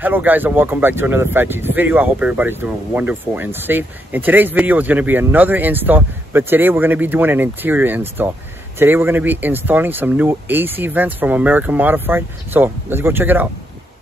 Hello guys and welcome back to another Fat Jeets video. I hope everybody's doing wonderful and safe. In today's video is going to be another install, but today we're going to be doing an interior install. Today we're going to be installing some new AC vents from American Modified. So let's go check it out.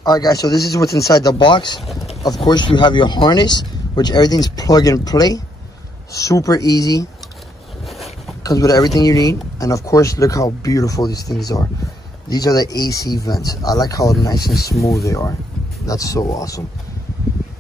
Alright guys, so this is what's inside the box. Of course you have your harness, which everything's plug and play. Super easy. Comes with everything you need. And of course, look how beautiful these things are. These are the AC vents. I like how nice and smooth they are. That's so awesome.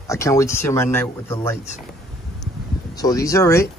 I can't wait to see them at night with the lights. So these are it.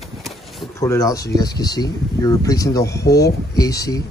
will pull it out so you guys can see. You're replacing the whole AC.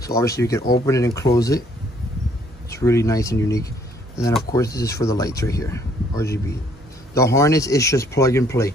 So obviously you can open it and close it. It's really nice and unique. And then of course this is for the lights right here. RGB. The harness is just plug and play.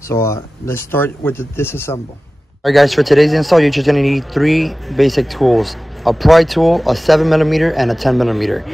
So uh, let's start with the disassemble. Alright guys, for today's install, you're just gonna need three basic tools. A pry tool, a seven millimeter, and a 10 millimeter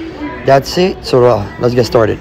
that's it. So uh, let's get started.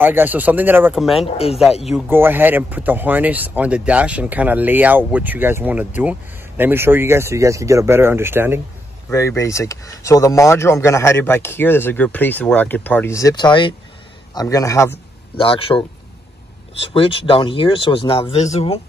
All right guys so something that i recommend is that you go ahead and put the harness on the dash and kind of lay out what you guys want to do. Let me show you guys so you guys can get a better understanding. Very basic. So the module i'm gonna hide it back here. There's a good place where i could probably zip tie it. I'm gonna have the actual switch down here so it's not visible.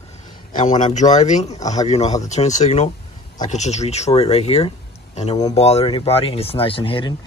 And when i'm driving i have you know have the turn signal. I could just reach for it right here and it won't bother anybody and it's nice and hidden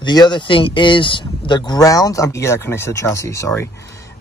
the other thing is the ground. I'm yeah, that connects to the chassis, sorry.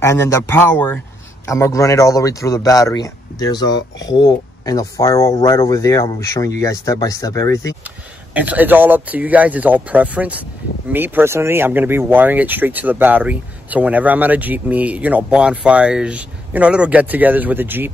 And then the power, I'm gonna run it all the way through the battery. There's a hole in the firewall right over there. I'm gonna be showing you guys step by step everything. It's, it's all up to you guys. It's all preference. Me personally, I'm gonna be wiring it straight to the battery. So whenever I'm at a Jeep meet, you know, bonfires, you know, little get-togethers with the Jeep,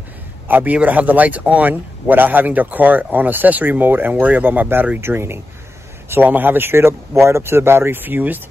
I'll be able to have the lights on without having the car on accessory mode and worry about my battery draining. So I'm gonna have it straight up wired up to the battery fused.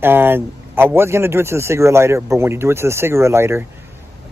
And I was gonna do it to the cigarette lighter, but when you do it to the cigarette lighter,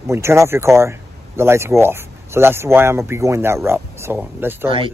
when you turn off your car, the lights go off. So that's why I'm gonna be going that route. So let's start I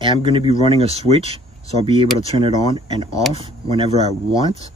am gonna be running a switch. So I'll be able to turn it on and off whenever I want.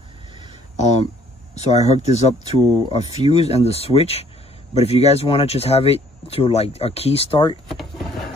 Um, so I hooked this up to a fuse and the switch. But if you guys wanna just have it to like a key start,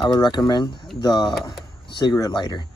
I would recommend the cigarette lighter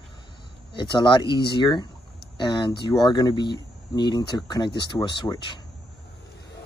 it's a lot easier and you are going to be needing to connect this to a switch.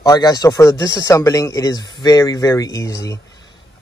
All right guys so for the disassembling it is very very easy.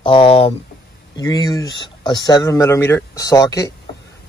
Um you use a seven millimeter socket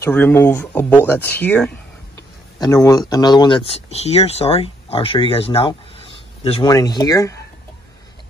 to remove a bolt that's here and there was another one that's here sorry. I'll show you guys now. There's one in here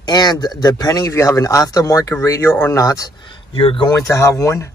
and depending if you have an aftermarket radio or not you're going to have one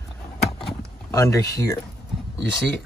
under here you see?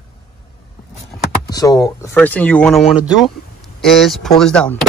So the first thing you want to want to do is pull this down.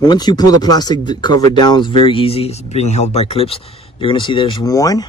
Once you pull the plastic cover down it's very easy. It's being held by clips. You're gonna see there's one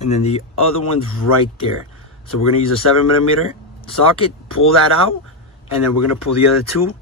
and then the other one's right there. So we're gonna use a seven millimeter socket pull that out and then we're gonna pull the other two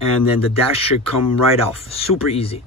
and then the dash should come right off. Super easy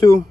two.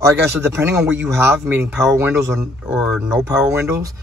All right, guys, so depending on what you have, meaning power windows or, or no power windows,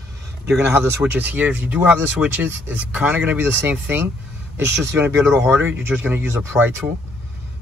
you're going to have the switches here. If you do have the switches, it's kind of going to be the same thing. It's just going to be a little harder. You're just going to use a pry tool.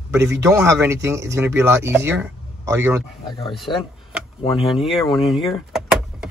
But if you don't have anything, it's going to be a lot easier. All you're going to, like I already said, one hand here, one hand here,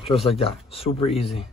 just like that. Super easy.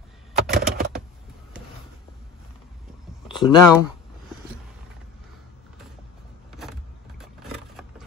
So now,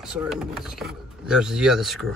Sorry, there's the other screw.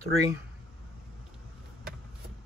Three.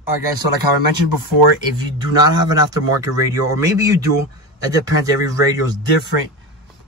All right, guys, so like how I mentioned before, if you do not have an aftermarket radio, or maybe you do, that depends, every radio is different.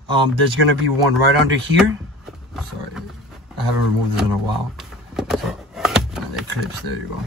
Um, there's gonna be one right under here. Sorry, I haven't removed it in a while. So, and it clips, there you go.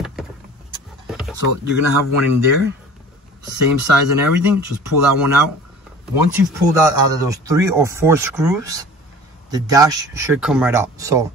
So you're gonna have one in there same size and everything. Just pull that one out. Once you've pulled out out of those three or four screws the dash should come right out. So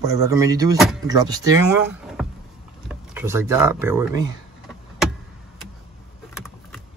what i recommend you do is drop the steering wheel just like that. Bear with me.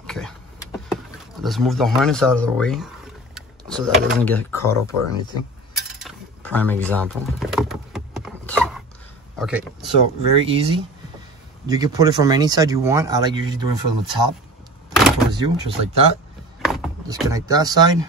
Okay. Let's move the harness out of the way so that doesn't get caught up or anything. Prime example okay so very easy You can put it from any side you want. I like usually doing from the top towards you, just like that. Disconnect that side.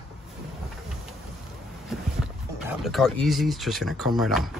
Have the car easy, it's just gonna come right on.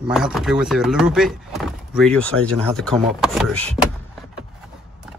You might have to play with it a little bit. Radio side is gonna have to come up first.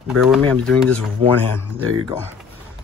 Bear with me, I'm doing this with one hand. There you go.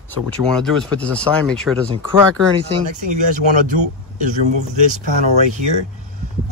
So what you wanna do is put this aside, make sure it doesn't crack or anything. Uh, next thing you guys wanna do is remove this panel right here.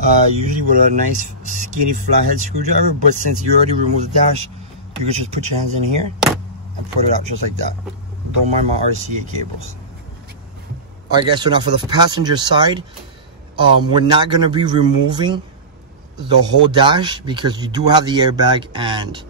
Uh, usually with a nice skinny flathead screwdriver, but since you already removed the dash, you can just put your hands in here and put it out just like that. Don't mind my RCA cables. All right guys, so now for the passenger side, um, we're not gonna be removing the whole dash because you do have the airbag and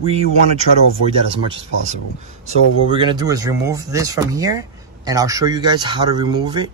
we want to try to avoid that as much as possible. So what we're gonna do is remove this from here and I'll show you guys how to remove it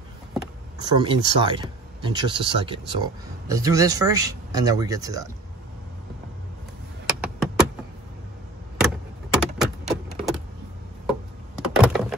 from inside in just a second. So let's do this first and then we get to that.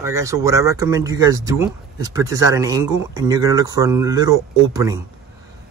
Alright guys, so what I recommend you guys do is put this at an angle and you're gonna look for a little opening.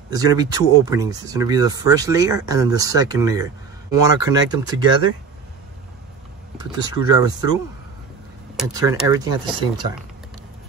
There's gonna be two openings. It's gonna be the first layer and then the second layer. You wanna connect them together, put the screwdriver through and turn everything at the same time.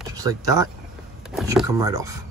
Just like that, it should come right off.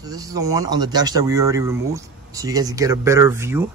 So this is the one on the dash that we already removed. So you guys get a better view.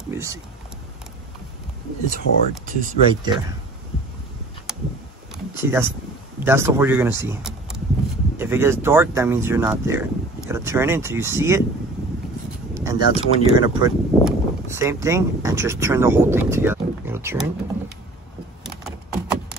Let me see. It's hard to, right there. See, that's, that's the hole you're gonna see. If it gets dark, that means you're not there. You gotta turn it until you see it. And that's when you're gonna put same thing and just turn the whole thing together. You're gonna turn,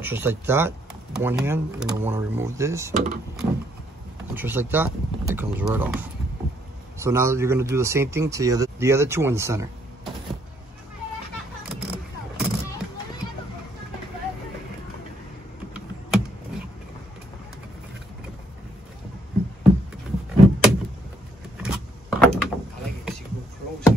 just like that. One hand, you're gonna wanna remove this. Just like that, it comes right off. So now you're gonna do the same thing to the other, the other two in the center.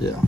Yeah.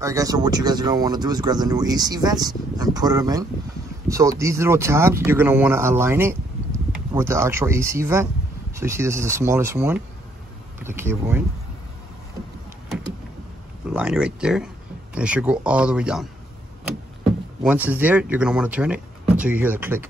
Alright guys, so what you guys are going to want to do is grab the new AC vents and put them in. So these little tabs, you're going to want to align it with the actual AC vent. So you see this is the smallest one. Put the cable in. Line it right there. And it should go all the way down. Once it's there, you're going to want to turn it until you hear the click.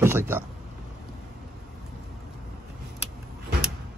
Just like that.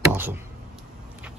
Awesome.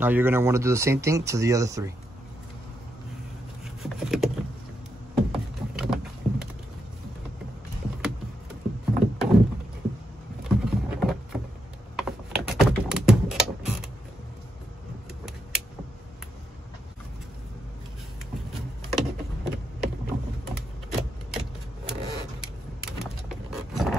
Now you're going to want to do the same thing to the other three.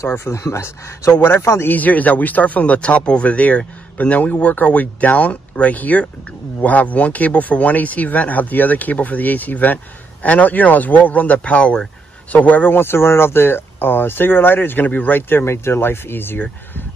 Sorry for the mess. So what I found easier is that we start from the top over there, but then we work our way down right here. We'll have one cable for one AC vent, have the other cable for the AC vent, and uh, you know, as well run the power. So whoever wants to run it off the uh, cigarette lighter is going to be right there, make their life easier.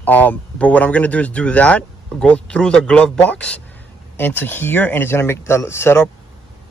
Um, but what I'm going to do is do that, go through the glove box into here, and it's going to make the setup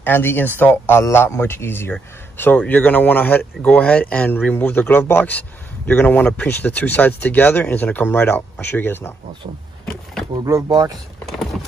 and the install a lot much easier. So you're going to want to go ahead and remove the glove box you're going to want to pinch the two sides together and it's going to come right out. I'll show you guys now. Awesome. Pull the glove box,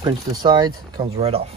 pinch the sides, comes right off.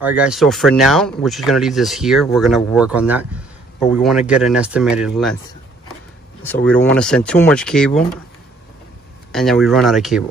All right, guys, so for now, we're just going to leave this here. We're going to work on that, but we want to get an estimated length. So we don't want to send too much cable and then we run out of cable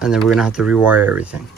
and then we're going to have to rewire everything.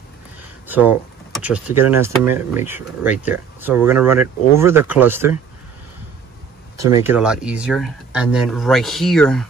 So just to get an estimate, make sure right there. So we're going to run it over the cluster to make it a lot easier. And then right here,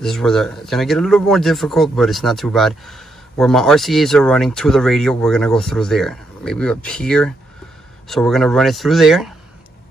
this is where the, it's gonna get a little more difficult, but it's not too bad. Where my RCAs are running to the radio, we're gonna go through there. Maybe up here. So we're gonna run it through there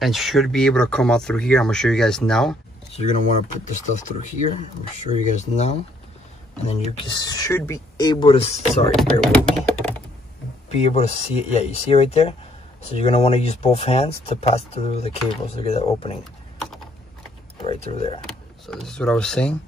and should be able to come out through here. I'm gonna show you guys now. So you're gonna wanna put the stuff through here. I'll show you guys now. And then you should be able to, sorry, bear with me. Be able to see it. Yeah, you see it right there? So you're gonna wanna use both hands to pass through the cables. Look at that opening right through there. So this is what I was saying.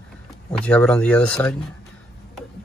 Once you have it on the other side,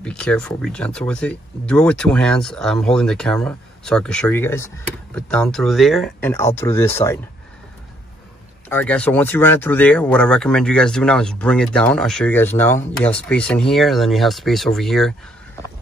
Be careful, be gentle with it. Do it with two hands. I'm holding the camera so I can show you guys. But down through there and out through this side. All right, guys, so once you run it through there, what I recommend you guys do now is bring it down. I'll show you guys now. You have space in here, then you have space over here.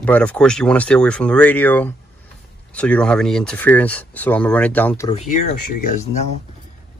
But of course, you want to stay away from the radio so you don't have any interference. So I'm gonna run it down through here. I'll show you guys now.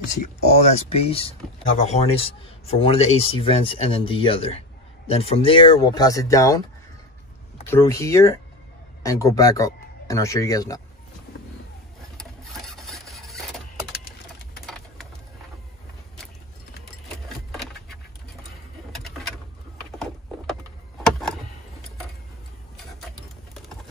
You see all that space. Have a harness for one of the AC vents and then the other. Then from there, we'll pass it down through here and go back up. And I'll show you guys now.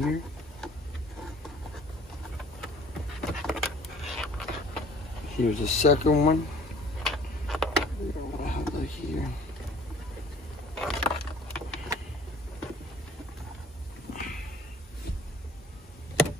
here. Here's the second one.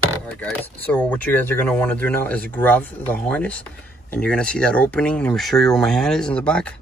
Alright guys, so what you guys are going to want to do now is grab the harness and you're going to see that opening. Let me show you where my hand is in the back.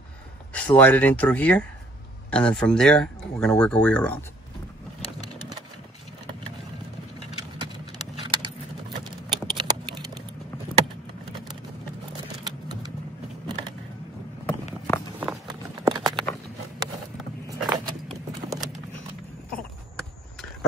Slide it in through here and then from there, we're going to work our way around.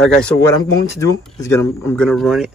All right guys so what i'm going to do is gonna i'm gonna run it.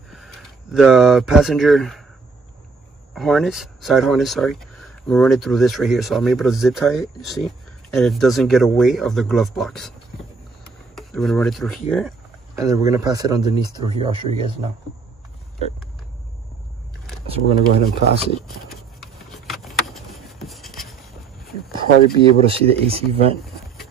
The passenger harness side harness sorry i'm gonna run it through this right here. So i'm able to zip tie it you see? And it doesn't get away of the glove box. We're gonna run it through here and then we're gonna pass it underneath through here. I'll show you guys now. So we're gonna go ahead and pass it. You'll probably be able to see the ac vent.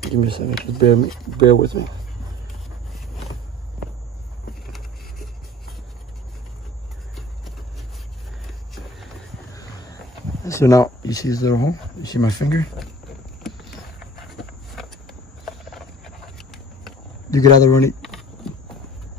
Give me a second just bear me bear with me So now you see this little hole? You see my finger? You could either run it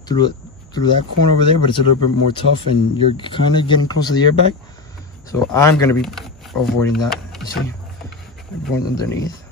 through through that corner over there, but it's a little bit more tough and you're kind of getting close to the airbag. So I'm going to be avoiding that. You see? I'm going underneath.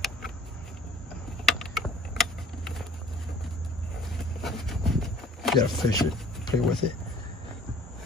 You gotta fish it, play with it.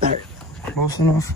There, close enough.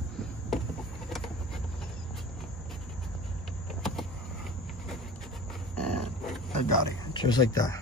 got it just like that.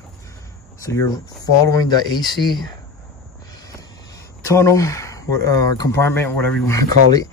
So you're following the AC tunnel what uh, compartment whatever you want to call it.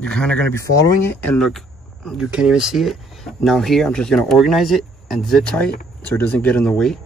You're kind of going to be following it and look you can't even see it. Now here I'm just going to organize it and zip tie it so it doesn't get in the way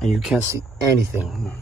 and you can't see anything.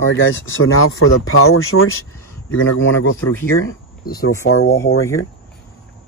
All right guys so now for the power source you're going to want to go through here this little firewall hole right here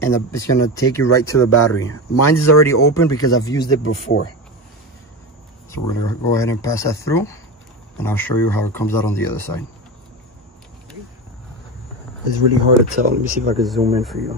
and it's gonna take you right to the battery. Mine is already open because I've used it before. So we're gonna go ahead and pass that through and I'll show you how it comes out on the other side. It's really hard to tell. Let me see if I can zoom in for you.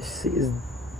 See,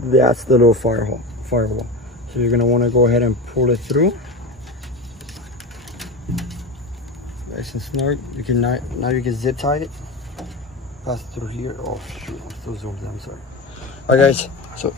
that's the little firewall. firewall. So you're gonna wanna go ahead and pull it through. Nice and snug. You can now, now you can zip tie it pass through here. Oh shoot, I'm still zoomed in, I'm sorry. Alright guys, um, so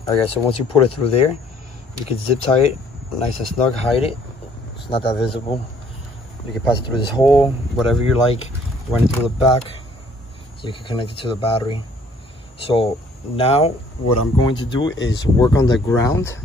Alright guys, so once you put it through there, you can zip tie it nice and snug, hide it. It's not that visible. You can pass it through this hole, whatever you like, run it through the back, so you can connect it to the battery. So now what I'm going to do is work on the ground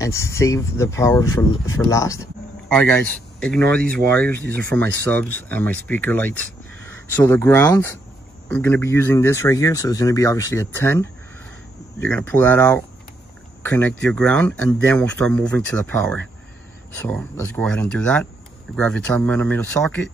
and save the power for, for last. All right guys, ignore these wires. These are for my subs and my speaker lights. So the ground, I'm gonna be using this right here. So it's gonna be obviously a 10. You're gonna pull that out, connect your ground, and then we'll start moving to the power. So let's go ahead and do that. Grab your 10 millimeter socket.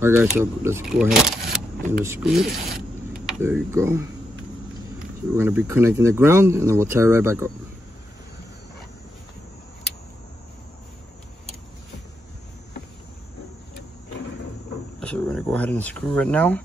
All right guys, so let's go ahead and screw it. There you go. So we're gonna be connecting the ground and then we'll tie it right back up. Go ahead and screw it now.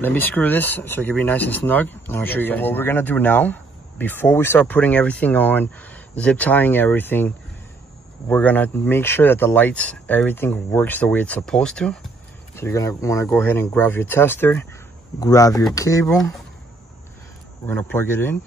Let me screw this so it can be nice and snug. And I'll show you guys what we're gonna do now. Before we start putting everything on, zip tying everything, we're gonna make sure that the lights, everything works the way it's supposed to. So you're gonna wanna go ahead and grab your tester, grab your cable. We're gonna plug it in,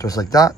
just like that.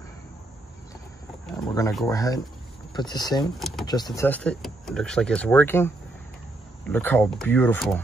And we're gonna go ahead, put this in just to test it. It looks like it's working. Look how beautiful.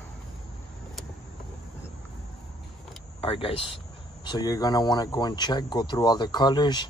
All right, guys. So you're gonna wanna go and check, go through all the colors,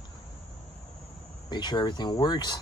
make sure everything works.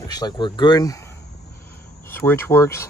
Looks like we're good. Switch works.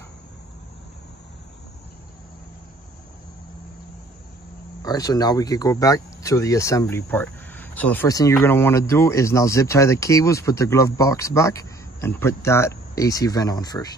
All right, so now we can go back to the assembly part. So the first thing you're gonna wanna do is now zip tie the cables, put the glove box back, and put that AC vent on first.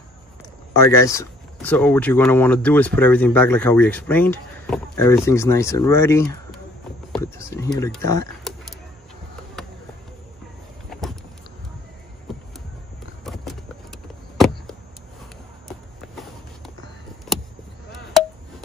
All right, guys, so what you're gonna wanna do is put everything back like how we explained. Everything's nice and ready. Put this in here like that.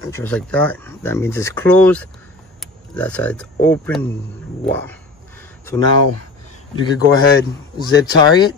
And just like that, that means it's closed. That side's open, wow. So now you could go ahead, zip tie it,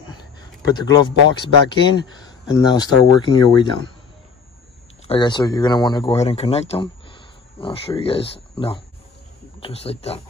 put the glove box back in, and now start working your way down. All right, guys, so you're gonna wanna go ahead and connect them. I'll show you guys now, just like that.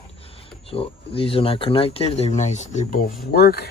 So these are not connected, they're nice, they both work.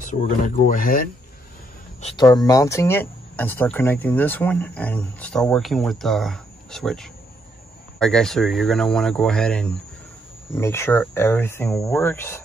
So we're gonna go ahead, start mounting it, and start connecting this one, and start working with the switch. All right, guys, so you're gonna wanna go ahead and make sure everything works.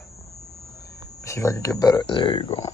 See if I can get better, there you go.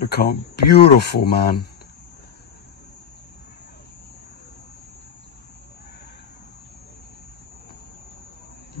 Look how beautiful, man.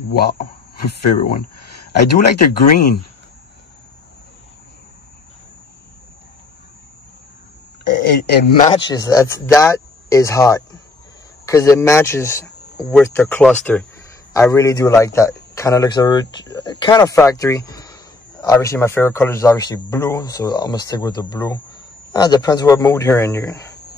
Wow, my favorite one. I do like the green. It, it matches, that's, that is hot. Cause it matches with the cluster. I really do like that. Kind of looks a kind of factory. Obviously, my favorite color is obviously blue, so I'm gonna stick with the blue. Ah, depends what mood you're in. Here.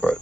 But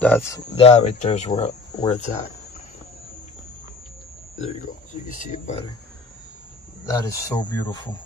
that's that right there is where where it's at. There you go, so you can see it better. That is so beautiful.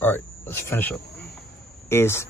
All right, let's finish up. Is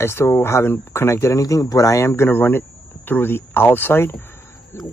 I still haven't connected anything, but I am gonna run it through the outside,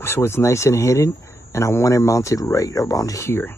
so it's nice and hidden and I want it mounted right around here.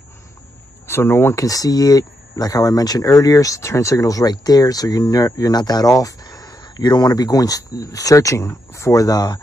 So no one can see it. Like how I mentioned earlier, turn signal's right there. So you're not, you're not that off. You don't want to be going searching for the,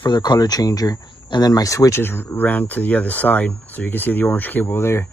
for the color changer. And then my switches ran to the other side. So you can see the orange cable there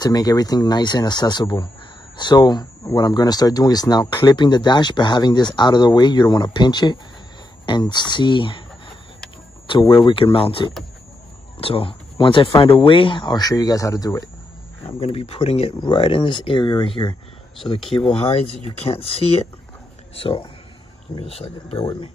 to make everything nice and accessible. So what I'm going to start doing is now clipping the dash, but having this out of the way. You don't want to pinch it and see to where we can mount it. So once I find a way, I'll show you guys how to do it. I'm gonna be putting it right in this area right here. So the cable hides, you can't see it. So give me a second, bear with me.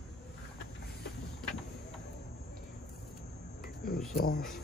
Goes off.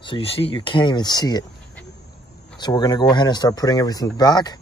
So you see, you can't even see it. So we're gonna go ahead and start putting everything back.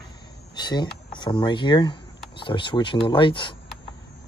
See, from right here, start switching the lights.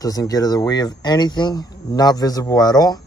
Doesn't get in the way of anything, not visible at all.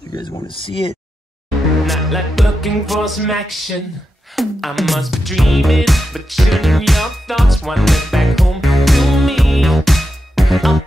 You guys wanna see it? Not like looking for some action. I must be dreaming, but shouldn't your thoughts wander back home to me? I'll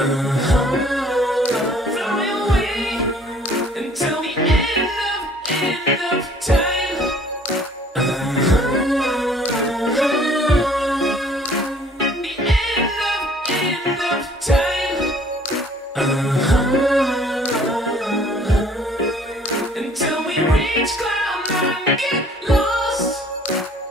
Uh-huh.